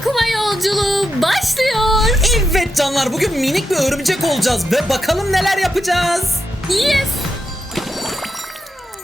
okuma yolculuğu başlıyor. Evet canlar bugün minik bir örümcek olacağız ve bakalım neler yapacağız. Yes.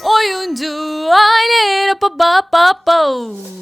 Oyuncu aile pa pa pa pa.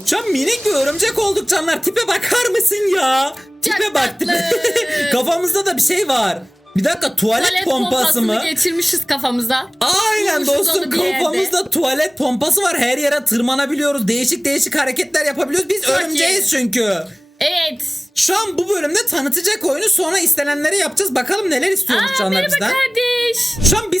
Şu an minik bir örümcek olduk canlar. Tipe bakar mısın ya? Tipe Çok bak tipe. Kafamızda da bir şey var. Bir dakika tuvalet, Tuvalet pompası mı? geçirmişiz kafamıza. Aynen Bulmuşuz dostum kafamızda tuvalet pompası var. Her yere tırmanabiliyoruz. Değişik değişik hareketler yapabiliyoruz. Biz Çok örümceğiz iyi. çünkü. Evet. Şu an bu bölümde tanıtacak oyunu sonra istenenleri yapacağız. Bakalım neler istiyormuş Aa, canlar merhaba bizden. kardeş. Şu an bir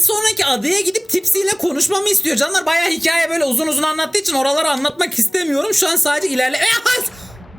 sonraki adaya gidip Tipsy ile konuşmamı istiyor. Canlar bayağı hikaye böyle uzun uzun anlattığı için oraları anlatmak istemiyorum. Şu an sadece ilerle... Eh,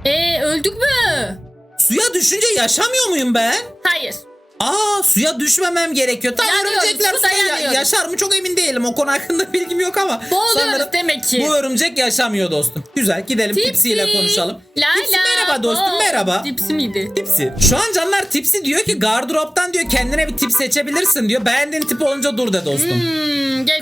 Ee, öldük mü? Suya düşünce yaşamıyor muyum ben? Hayır. Aa suya düşmemem gerekiyor. Tam Yanıyoruz, örümcekler suda suda ya- yanıyoruz. yaşar mı çok emin değilim. O konu hakkında bilgim yok ama. Boğuluyoruz sanırım demek ki. Bu örümcek yaşamıyor dostum. Güzel gidelim Tipsy ile konuşalım. La Tipsy la. merhaba dostum Oo, merhaba. Tipsy miydi? Tipsy. Şu an canlar Tipsy diyor ki gardıroptan diyor kendine bir tip seçebilirsin diyor. Beğendiğin tip olunca dur de dostum. Hmm, geç.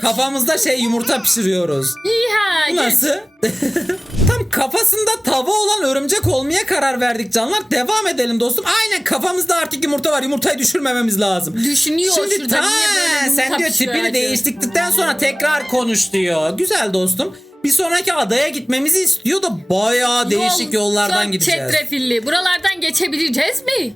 Kafamızda şey yumurta pişiriyoruz. İha, Bu geç. nasıl? Kafasında tava olan örümcek olmaya karar verdik canlar. Devam edelim dostum. Aynen kafamızda artık yumurta var. Yumurtayı düşürmememiz lazım. Düşünüyor Şimdi şurada ta niye böyle yumurta sen diyor pişiyor tipini acaba? değiştirdikten sonra tekrar konuş diyor. Güzel dostum. Bir sonraki adaya gitmemizi istiyor da bayağı değişik Yol yollardan çok gideceğiz. çetrefilli. Buralardan geçebileceğiz mi?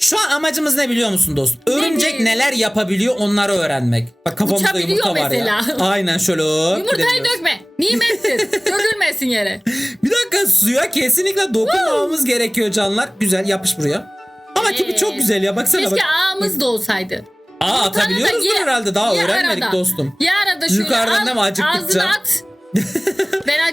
Şu an amacımız ne biliyor musun dostum? Örümcek Nedir? neler yapabiliyor onları öğrenmek. Bak kafamızda Uçabiliyor yumurta var ya. mesela. Aynen şöyle. hop Yumurtayı gidebiliyoruz. dökme. Nimettir. Dökülmesin yere. Bir dakika suya kesinlikle dokunmamamız gerekiyor canlar. Güzel yapış buraya. Ama tipi Ee, çok güzel ya baksana bak. Keşke ağımız da olsaydı. Aa atabiliyoruzdur ye- herhalde daha ye öğrenmedik arada. dostum. Ye arada şöyle Yukarıdan al, değil mi? Acıktıkça. ağzına at. ben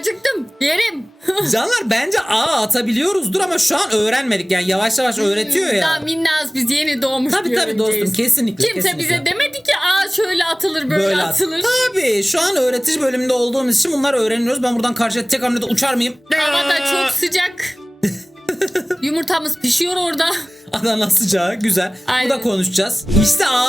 acıktım. Yerim. Canlar bence aa atabiliyoruzdur ama şu an öğrenmedik yani yavaş yavaş öğretiyor Daha ya. minnaz biz yeni doğmuş Tabii bir tabii dostum örümceğiz. kesinlikle. Kimse kesinlikle. bize demedi ki aa şöyle atılır böyle, at- atılır. Tabii şu an öğretici bölümünde olduğumuz için bunları öğreniyoruz. Ben buradan karşıya tek hamlede uçar mıyım? Havada çok sıcak. Yumurtamız pişiyor orada. Adana sıcağı güzel. Bu Aynen. da konuşacağız. İşte ağ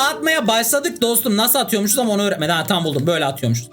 atmaya başladık dostum. Nasıl atıyormuşuz ama onu öğretmedi. Ha tamam buldum böyle atıyormuşuz.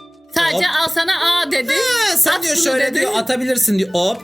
Sadece al sana aa dedi. Ha, sen diyor şöyle dedi. diyor atabilirsin diyor. Hop.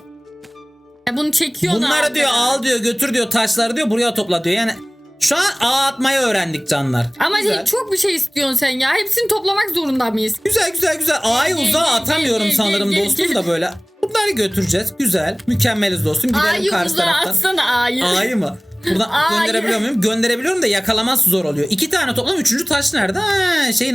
Ya bunu çekiyor Bunları diyor al diyor götür diyor taşları diyor buraya topla diyor. Yani şu an ağ atmayı öğrendik canlar. Ama güzel. çok bir şey istiyorsun sen ya. Hepsini toplamak zorunda mıyız? Güzel güzel güzel. A'yı uzağa atamıyorum gel, sanırım gel, dostum gel. da böyle. Bunları götüreceğiz. Güzel. Mükemmeliz dostum. Gidelim A'yı karşı uzağa taraftan. atsana A'yı. A'yı mı? Buradan A'yı. gönderebiliyor muyum? Gönderebiliyorum da yakalaması zor oluyor. İki tane toplam. Üçüncü taş nerede? Ha, şeyin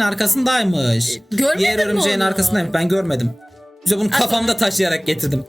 arkasındaymış. görmedin Diğer mi örümceğin onu? arkasındaymış. Ben görmedim. Güzel bunu kafamda taşıyarak getirdim.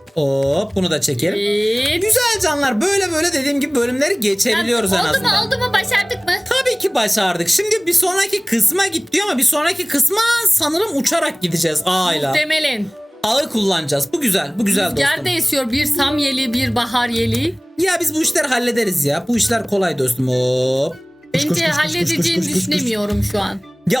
Hop bunu da çekelim. Evet. Güzel canlar böyle böyle dediğim gibi bölümleri geçebiliyoruz en oldu azından. mu oldu mu başardık mı? Tabii ki başardık. Şimdi bir sonraki kısma git diyor ama bir sonraki kısma sanırım uçarak gideceğiz A'yla. Muhtemelen. Ağı kullanacağız. Bu güzel. Bu güzel dostum. Rüzgar da esiyor. Bir sam yeli bir bahar yeli. Ya biz bu işleri hallederiz ya. Bu işler kolay dostum. Hop. Bence kuş, kuş, halledeceğini kuş, kuş, kuş. düşünemiyorum şu an. Ya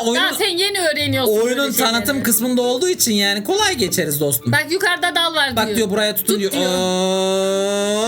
oyunun, Daha sen yeni öğreniyorsun. oyunun böyle şeyleri. tanıtım kısmında olduğu için yani kolay geçeriz dostum. Bak, Bak yukarıda dal var diyor. diyor buraya tutun Tut diyor.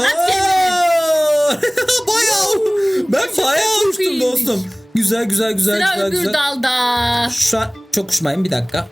At bayağı. Ben bayağı uçtum dostum. Güzel güzel güzel Sıra güzel öbür güzel. dalda. Şu an çok uçmayın bir dakika.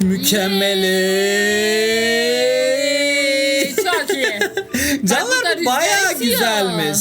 Mükemmeli. Çok iyi. Canlar esiyor. güzelmiş.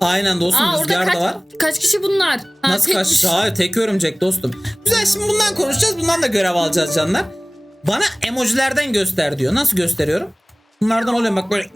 Aynen dostum Aa rüzgar kaç, da var. kaç kişi bunlar? Ha, Nasıl tekmiş. kaç? Hayır tek örümcek dostum. Güzel şimdi bundan konuşacağız. Bundan da görev alacağız canlar. Bana emojilerden göster diyor. Nasıl gösteriyorum? Bunlardan oluyor bak böyle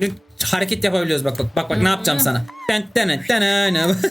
hareket yapabiliyoruz bak bak bak bak ne yapacağım sana.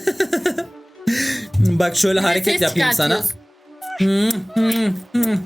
Bak şöyle hareket yapayım sana.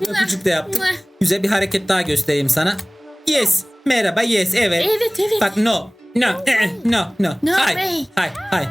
Öpücük de yaptık. Güzel bir hareket daha göstereyim sana. Yes. Merhaba yes evet. Evet evet. Bak no. No. No. No. No hay. way. Hay. Hay.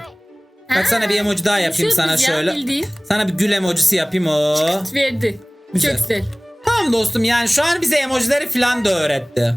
Bak sana bir emoji daha yapayım sana şöyle. Sana bir gül emojisi yapayım o. Verdi. Güzel. Çok güzel. Tamam dostum yani şu an bize emojileri falan da öğretti.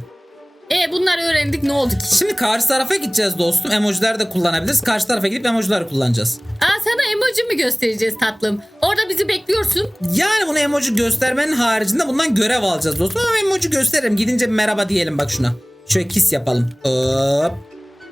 E bunları öğrendik ne oldu ki? Şimdi karşı tarafa gideceğiz dostum. Emojiler de kullanabiliriz. Karşı tarafa gidip emojileri kullanacağız. Aa sana emoji mi göstereceğiz tatlım? Orada bizi bekliyorsun. Yani bunu emoji göstermenin haricinde bundan görev alacağız dostum. Ama emoji gösteririm. Gidince bir merhaba diyelim bak şuna. Şöyle kiss yapalım. Hop.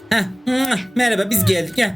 Heh. Merhaba biz geldik. Gel.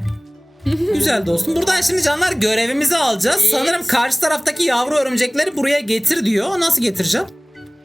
Güzel dostum. Buradan şimdi canlar görevimizi alacağız. Evet. Sanırım karşı taraftaki yavru örümcekleri buraya getir diyor. Nasıl getireceğim?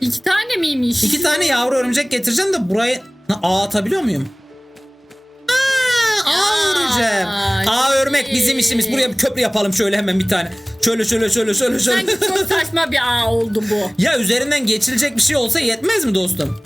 İki tane miymiş? İki tane yavru örümcek getireceğim de burayı Ha, ağ atabiliyor muyum? Demek bizim işimiz. Buraya bir köprü yapalım şöyle hemen bir tane. Şöyle şöyle şöyle şöyle şöyle. Sanki çok saçma bir ağ oldu bu. ya üzerinden geçilecek bir şey olsa yetmez mi dostum?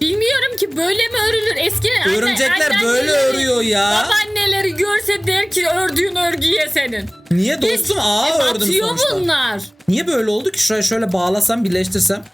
Bilmiyorum ki böyle mi örülür? Eski anne- Örümcekler anneanneleri, böyle örüyor ya. Babaanneleri görse der ki ördüğün örgüye senin. Niye dostum? Ağa E, ördüm batıyor sonuçta. bunlar. Niye böyle oldu ki? Şuraya şöyle bağlasam birleştirsem.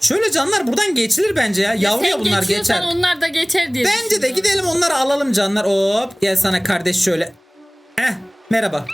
Şöyle canlar buradan geçilir bence ya. Yavru ya Sen bunlar geçiyorsan geçer. onlar da geçer diye Bence de düşünüyorum. gidelim onları alalım canlar. Hop gel sana kardeş şöyle. Heh merhaba.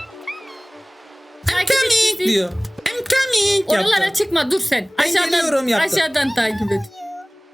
I'm coming diyor. I'm coming. Oralara yaptı. çıkma dur sen. Ben geliyorum yaptı. aşağıdan takip et.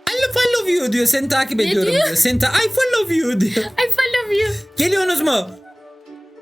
I follow you diyor. Seni takip ediyorum diyor? diyor. Seni ta- I follow you diyor. I follow you. Geliyorsunuz mu?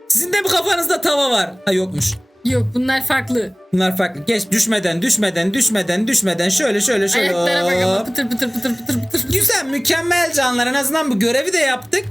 Sizin de mi kafanızda tava var? Ha yokmuş. Yok bunlar farklı. Bunlar farklı. Geç düşmeden düşmeden düşmeden düşmeden şöyle şöyle şöyle. Ayaklara bak ama pıtır pıtır pıtır pıtır pıtır. Güzel mükemmel canlar. En azından bu görevi de yaptık.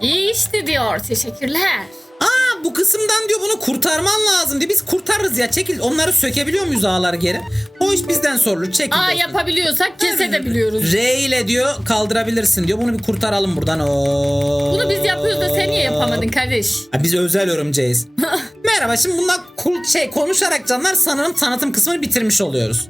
İyi işte diyor. Teşekkürler. Aa bu kısımdan diyor bunu kurtarman lazım diye. Biz kurtarırız ya. Çekil. Onları sökebiliyor muyuz ağları geri? O iş bizden sorulur. Çekil. Aa dostum. yapabiliyorsak kesebiliyoruz. R ile diyor kaldırabilirsin diyor. Bunu bir kurtaralım buradan. Oo. Bunu biz yapıyoruz da sen niye yapamadın kardeş? Ha, biz özel örümceğiz. Merhaba şimdi bunlar kul- şey konuşarak canlar sanırım tanıtım kısmını bitirmiş oluyoruz.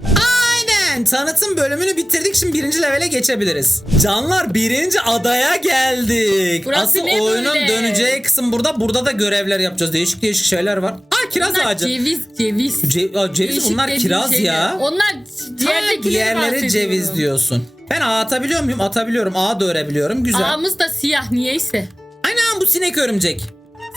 Aynen tanıtım bölümünü bitirdik şimdi birinci levele geçebiliriz. Canlar birinci adaya geldik. Burası Asıl ne oyunun böyle? döneceği kısım burada. Burada da görevler yapacağız. Değişik değişik şeyler var. Aa kiraz Bunlar ağacı. ceviz ceviz. Ce- aa, ceviz Değişik bunlar kiraz şeyler. ya. Onlar Ha, diğerdekileri diğerleri bahsediyorum. ceviz diyorsun. Ben ağ atabiliyor muyum? Atabiliyorum. Ağ da örebiliyorum. Güzel. Ağımız da siyah niyeyse. Aynen bu sinek örümcek.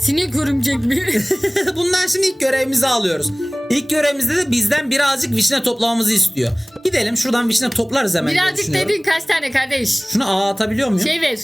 Sinek örümcek mi? Bundan şimdi ilk görevimizi alıyoruz. İlk görevimizde de bizden birazcık vişne toplamamızı istiyor. Gidelim şuradan vişne toplarız hemen diye Birazcık düşünüyorum. dediğin kaç tane kardeş? Şunu ağa atabiliyor muyum? Şey ver.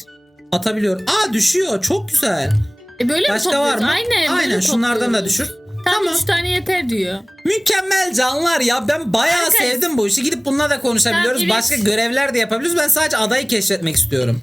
Atabiliyorum. Aa düşüyor. Çok güzel. E böyle mi Başka var topluyoruz? mı? Aynen. Aynen şunlardan da düşür. Tam Tamam. 3 tane yeter diyor. Mükemmel canlar ya. Ben bayağı Harikayız. sevdim bu işi. Gidip bununla da konuşabiliyoruz. Tamam, evet. Başka görevler de yapabiliyoruz. Ben sadece adayı keşfetmek istiyorum.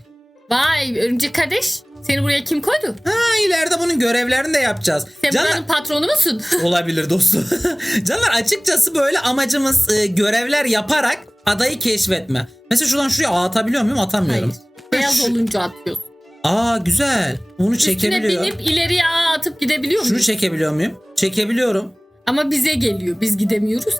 Vay örümcek kardeş. Seni buraya kim koydu? Ha ileride bunun görevlerini de yapacağız. Sen Canlar- buranın patronu musun? Olabilir dostum. Canlar açıkçası böyle amacımız e, görevler yaparak adayı keşfetme. Mesela şuradan şuraya atabiliyor muyum? Atamıyorum. Hayır. Beyaz Şu- olunca atıyorsun. Aa güzel. Bunu Üstüne çekebiliyor. binip ileriye atıp gidebiliyor Şunu muyuz? çekebiliyor muyum? Çekebiliyorum. Ama bize geliyor. Biz gidemiyoruz.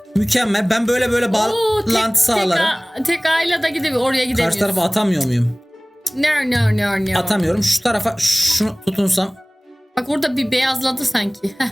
Mükemmel. Ben böyle böyle bağlantı sağlarım. Tek, tek ağıyla da gidebiliyor. Oraya Karşı gidemiyoruz. tarafa atamıyor muyum? No no no no. Atamıyorum. Şu tarafa şunu tutunsam. Bak orada bir beyazladı sanki. Heh.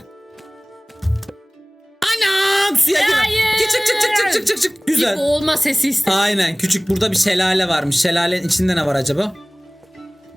Anam suya gir. Hayır. Çık çık çık çık çık çık çık. Bir Güzel. boğulma sesi istedim. Aynen küçük burada bir şelale varmış. Şelalenin içinde ne var acaba?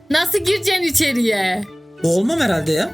Nasıl gireceksin içeriye? Boğulmam herhalde ya.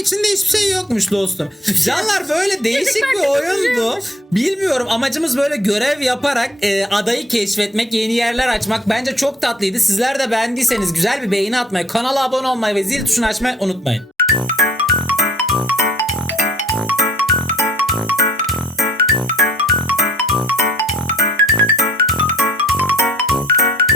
İçinde hiçbir şey yokmuş dostum. Canlar böyle değişik bir oyundu. Bilmiyorum amacımız böyle görev yaparak e, adayı keşfetmek, yeni yerler açmak. Bence çok tatlıydı. Sizler de beğendiyseniz güzel bir beğeni atmayı, kanala abone olmayı ve zil tuşunu açmayı unutmayın.